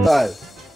otário.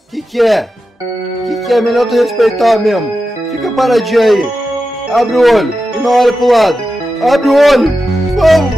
Que que é? Que que é? Melhor tu respeitar mesmo. Fica paradinho aí. Abre o olho e não olha pro lado. Abre o olho. Vamos.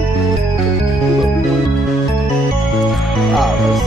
Ah, mas...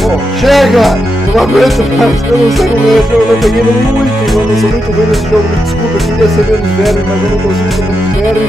Bom, chega! Eu não aguento mais, eu não sei como é esse jogo, eu peguei ele muito, eu sou muito ruim nesse jogo, me desculpa, eu queria ser menos verme, mas eu não consigo ser menos verme.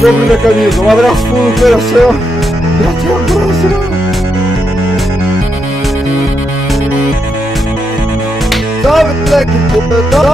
Sobre minha camisa, um abraço fundo no coração, Let him lose it. Davet lekin Davet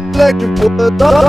lekin Davet lekin Davet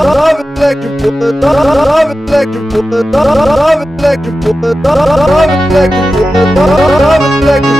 lekin Davet lekin Davet lekin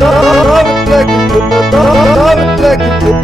Davet lekin Davet lekin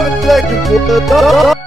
I'm a technical.